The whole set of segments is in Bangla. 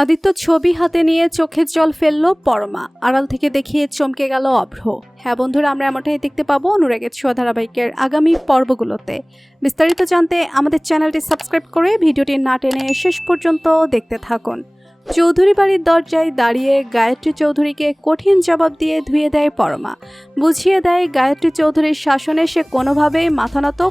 আদিত্য ছবি হাতে নিয়ে চোখের জল ফেলল পরমা। আড়াল থেকে দেখিয়ে চমকে গেল অভ্র। হ্যাঁ বন্ধুরা, আমরা এমনটাই দেখতে পাবো অনুরাগের ছোঁয়া ধারাবাহিকের আগামী পর্বগুলোতে। বিস্তারিত জানতে আমাদের চ্যানেলটি সাবস্ক্রাইব করে ভিডিওটি না টেনে শেষ পর্যন্ত দেখতে থাকুন। চৌধুরী বাড়ির দরজায় দাঁড়িয়ে গায়ত্রী চৌধুরীকে কঠিন জবাব দিয়ে ধুয়ে দেয় পরমা। বুঝিয়ে দেয় গায়ত্রী চৌধুরীর শাসনে সে কোনোভাবেই মাথা নত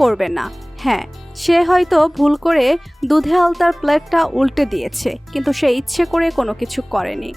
করবে না। হ্যাঁ সে হয়তো ভুল করে দুধে আলতার প্লেটটা উল্টে দিয়েছে, কিন্তু সে ইচ্ছে করে কোনো কিছু করেনি।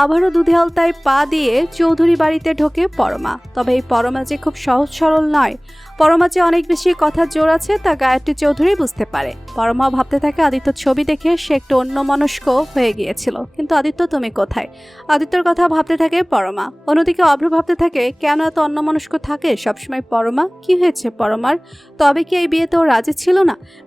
আবারও দুধে আলতায় পা দিয়ে চৌধুরী বাড়িতে ঢোকে পরমা। তবে এই পরমা যে খুব সহজ সরল নয়। পরমা যে অনেক বেশি কথা জোর আছে তা গায়ত্রী চৌধুরী বুঝতে পারে। পরমা ভাবতে থাকে আদিত্য ছবি দেখে সে একটু অন্যমনস্ক হয়ে গিয়েছিল। কিন্তু আদিত্য, তুমি কোথায়? আদিত্যর কথা ভাবতে থাকে পরমা। অন্যদিকে অভ্র ভাবতে থাকে, কেন এত অন্যমনস্ক থাকে সবসময় পরমা? কি হয়েছে পরমার? তবে কি এই বিয়েতে ও রাজি ছিল? না,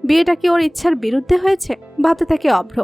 বিয়েটা কি ওর ইচ্ছার বিরুদ্ধে হয়েছে? ভাবতে থাকে অভ্র।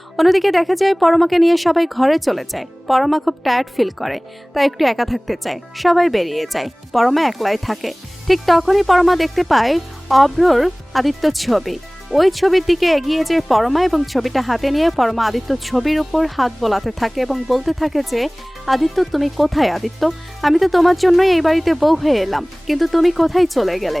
অন্যদিকে দেখা যায় পরমাকে নিয়ে সবাই ঘরে চলে যায়। পরমা খুব টায়ার্ড ফিল করে, তাই একটু একা থাকতে চায়। সবাই বেরিয়ে যায়। পরমা একলাই থাকে। ঠিক তখনই পরমা দেখতে পায় অভ্রর আদিত্য ছবি। ওই ছবির দিকে এগিয়ে যে পরমা এবং ছবিটা হাতে নিয়ে পরমা আদিত্য ছবির উপর হাত বোলাতে থাকে এবং বলতে থাকে যে, আদিত্য, তুমি কোথায় আদিত্য? আমি তো তোমার জন্যই এই বাড়িতে বউ হয়ে এলাম। কিন্তু তুমি কোথায় চলে গেলে?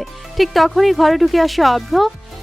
ঠিক তখনই ঘরে ঢুকে আসে অভ্র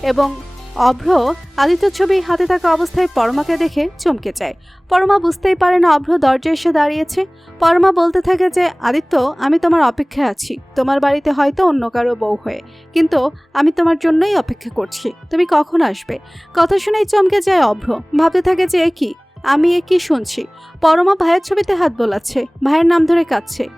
এবং অভ্র আদিত্য ছবি হাতে থাকা অবস্থায় পরমাকে দেখে চমকে যায়। পরমা বুঝতেই পারে না অভ্র দরজা এসে দাঁড়িয়েছে। পরমা বলতে থাকে যে, আদিত্য, আমি তোমার অপেক্ষায় আছি। তোমার বাড়িতে হয়তো অন্য কারও বউ হয়ে। কিন্তু আমি তোমার জন্যই অপেক্ষা করছি। তুমি কখন আসবে? কথা শুনেই চমকে যায় অভ্র। ভাবতে থাকে যে কি? আমি এ কি শুনছি? পরমা ভাইয়ের ছবিতে হাত বোলাচ্ছে, ভাইয়ের নাম ধরে কাঁদছে।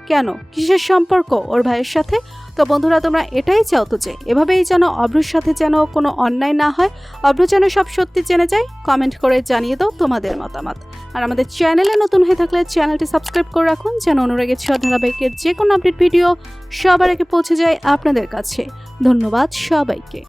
কেন? কিসের সম্পর্ক ওর ভাইয়ের সাথে? তো বন্ধুরা, তোমরা এটাই চাও তো যে, এভাবেই যেন অভ্রর সাথে যেন কোনো অন্যায় না হয়। অভ্র যেন সব সত্যি জেনে যায় কমেন্ট করে জানিয়ে দাও তোমাদের মতামত। আর আমাদের চ্যানেলে নতুন হয়ে থাকলে চ্যানেলটি সাবস্ক্রাইব করে রাখুন, যেন অনুরাগের ছোঁয়া ধারাবাহিকের যে কোনো আপডেট ভিডিও সবার আগে পৌঁছে যায় আপনাদের কাছে। ধন্যবাদ সবাইকে।